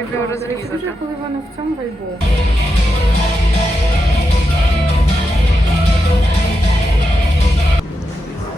його розрізати. коли воно в цьому вайбово.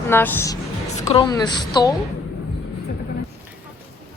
Наш скромний стол.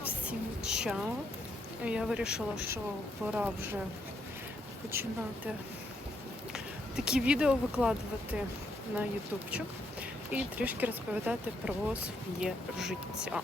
Всім чао. Я вирішила, що пора вже починати такі відео викладувати на ютубчик і трішки розповідати про своє життя.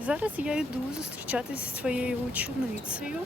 Зараз я йду зустрічатися зі своєю ученицею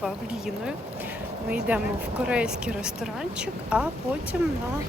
Павліною. Ми йдемо в корейський ресторанчик, а потім на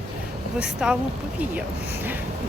виставу повія,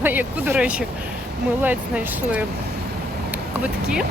на яку, до речі, ми ледь знайшли квитки.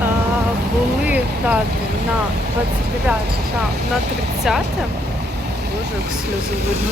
А, були дати на 29 та на 30. Боже, як сльози видно.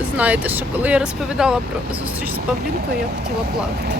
Знаєте, що коли я розповідала про зустріч з Павлінкою, я хотіла плакати.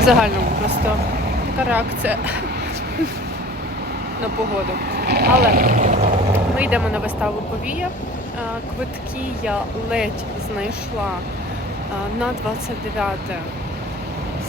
В загальному просто така реакція на погоду. Але ми йдемо на виставу Повія. А, Квитки я ледь знайшла на 29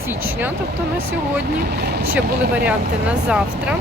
січня, тобто на сьогодні. Ще були варіанти на завтра.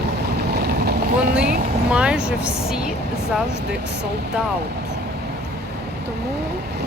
Вони майже всі завжди sold. Тому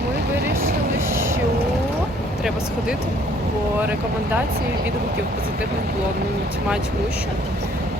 ми вирішили, що треба сходити, бо рекомендації відгуків позитивних було тьма тьмуща.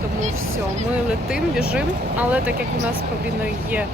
Тому все, ми летим, біжимо. Але так як у нас Павліною є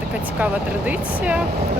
така цікава традиція,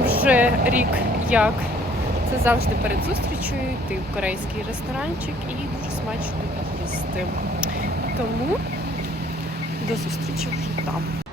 вже рік як це завжди перед зустрічю йти в корейський ресторанчик і дуже смачно їсти. Тому до зустрічі вже там.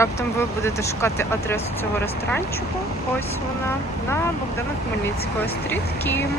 Раптом ви будете шукати адресу цього ресторанчику. Ось вона на Богдана Хмельницького, стріт Кім.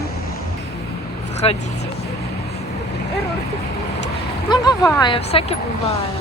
Заходите. Ну, буває, всяке буває.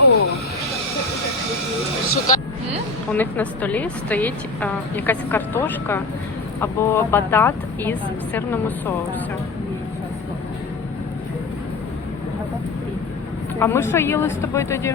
О. Шука... У них на столі стоїть е, якась картошка або батат із сирному соусі. А ми що їли з тобою тоді?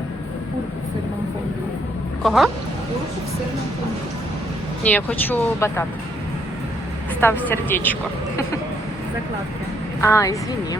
В сирному фонді. Кого? В сирному. Ні, я хочу батат. Став сердечко. Закладки. А, извини.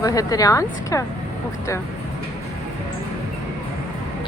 Вегетаріанське? Ух ти.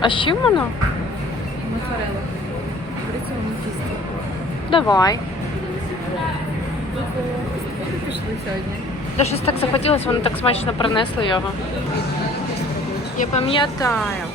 А з чим воно? Моцарелла. При цьому тісті. Давай. Пішли сьогодні? Та щось так захотілося, вони так смачно принесли його. Я пам'ятаю.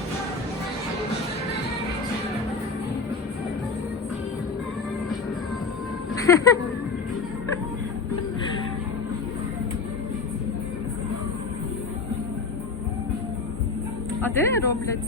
А де роблять?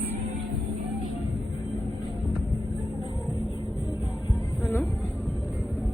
А ну?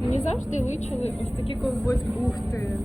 Мені завжди личили ось такі ковбойські. Ух ти.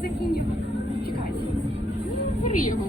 Закинь його. Чекай. Бери його.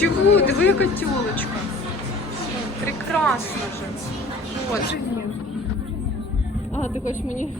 Чого? Диви, яка тюлочка. Прекрасно же. От. А, ти хочеш мені.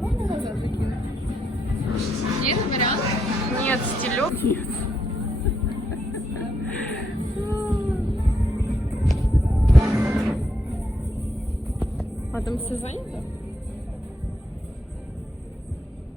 Можна назад закинути? Є варіант? Нет, стілек. А там все зайнято?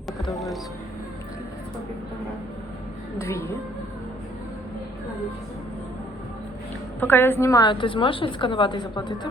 Подивлюсь. Дві. Поки я знімаю, ти зможеш відсканувати і заплатити?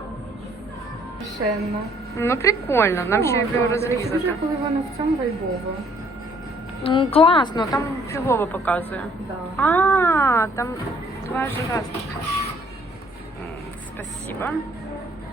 Совершенно. Ну прикольно, нам ще його розрізати. коли воно в цьому вайбово. Ну, класно, там фігово показує. Да. А, там два же раз. Спасибо.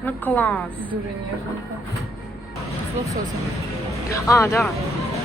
Ну клас. Дуже ніжненько. З лососем. А, да.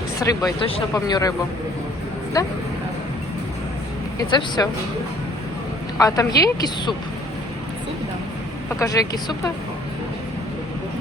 З рибою, точно пам'ятаю рибу. Да? І це все. А там є якийсь суп? Суп, так. Да. Покажи, які супи.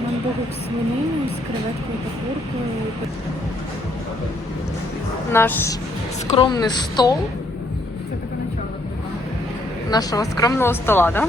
Мандугук свинину з креветкою та куркою. Наш скромний стол. Це таке начало. Нашого скромного стола, так? Да?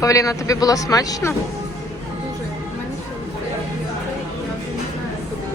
Павліна, тобі було смачно? Дуже. У мене все я вже не знаю, куди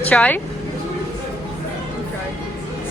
я Чай?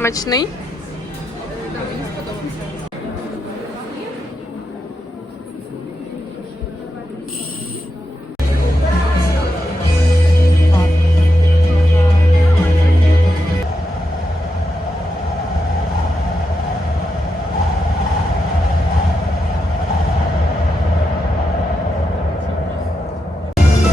Смачний?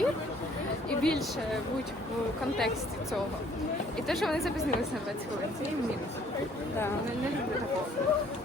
Твір і більше будь в контексті цього. І те, що вони запізнилися на 20 хвилин, це їм мінус. Да, не, не люблю такого.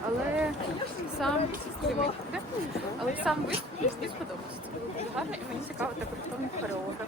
Але сам виступ мені сподобався. Гарно, і мені цікаво також хто хореограф.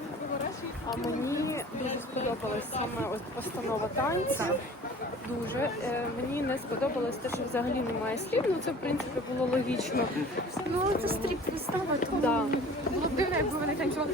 А мені дуже сподобалась саме от постанова танця. Дуже. Е, мені не сподобалось те, що взагалі немає слів. Ну це в принципі було логічно. Ну це стрік вистава, то да. Було б дивно, якби вони танцювали.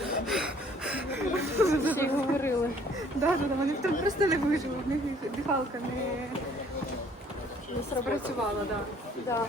всі говорили. Да, да, да, вони там просто не вижили. В них дихалка не Не спрацювала, да. Да.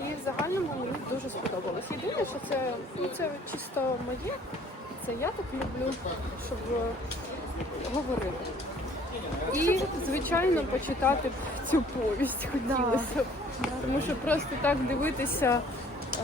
І в загальному мені дуже сподобалось. Єдине, що це, ну, це чисто моє. Це я так люблю, щоб е, говорили. І, звичайно, почитати цю повість хотілося б. Тому що просто так дивитися. е,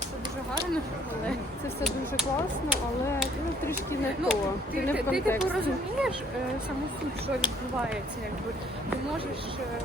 Це дуже гарно, але Це все дуже класно, але ну, трішки не Ну, то. ти, не ти, ти, типу контексті. розумієш е, саму суть, що відбувається, якби ти можеш е,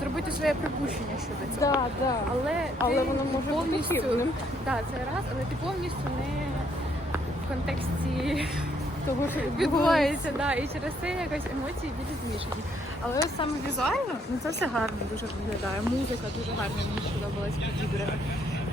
зробити своє припущення щодо цього. Да, да. Але, Але ти воно може бути повністю хибним. Так, це раз, але ти повністю не в контексті Того, що відбувається, да, і через це якось емоції більш змішані. Але ось саме візуально, ну це все гарно дуже виглядає. Музика дуже гарна, мені сподобалась підібрана.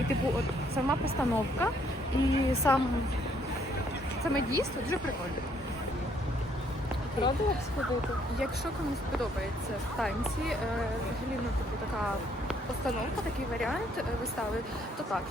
І типу, от сама постановка і сам саме дійство дуже прикольне. Як сходити? Якщо комусь подобається в танці, е, взагалі ну, типу, така постановка, такий варіант е, вистави, то так.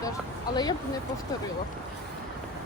Теж. Але я б не повторила.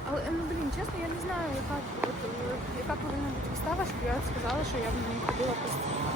Але ну блін, чесно, я не знаю, яка от, е, яка повинна бути вистава, щоб я сказала, що я в неї ходила постійно.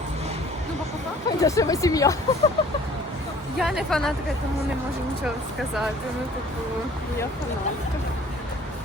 Ну, бо факту Дешева сім'я. я не фанатка, тому не можу нічого сказати. Ну, типу, Я фанатка.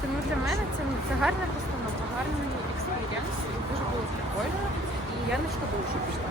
тому для мене це, це гарна постановка, гарний експірієнс, і дуже було прикольно. І я не шкодую, що пішла.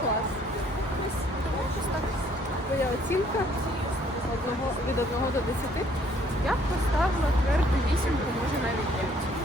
Клас. Ось, так. Твоя оцінка одного, від 1 до 10. Я б поставила тверду вісімку, може навіть 9.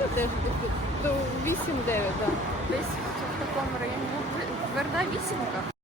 Ну, теж до 8-9, так. Десь в такому районі. Ну, тверда вісімка.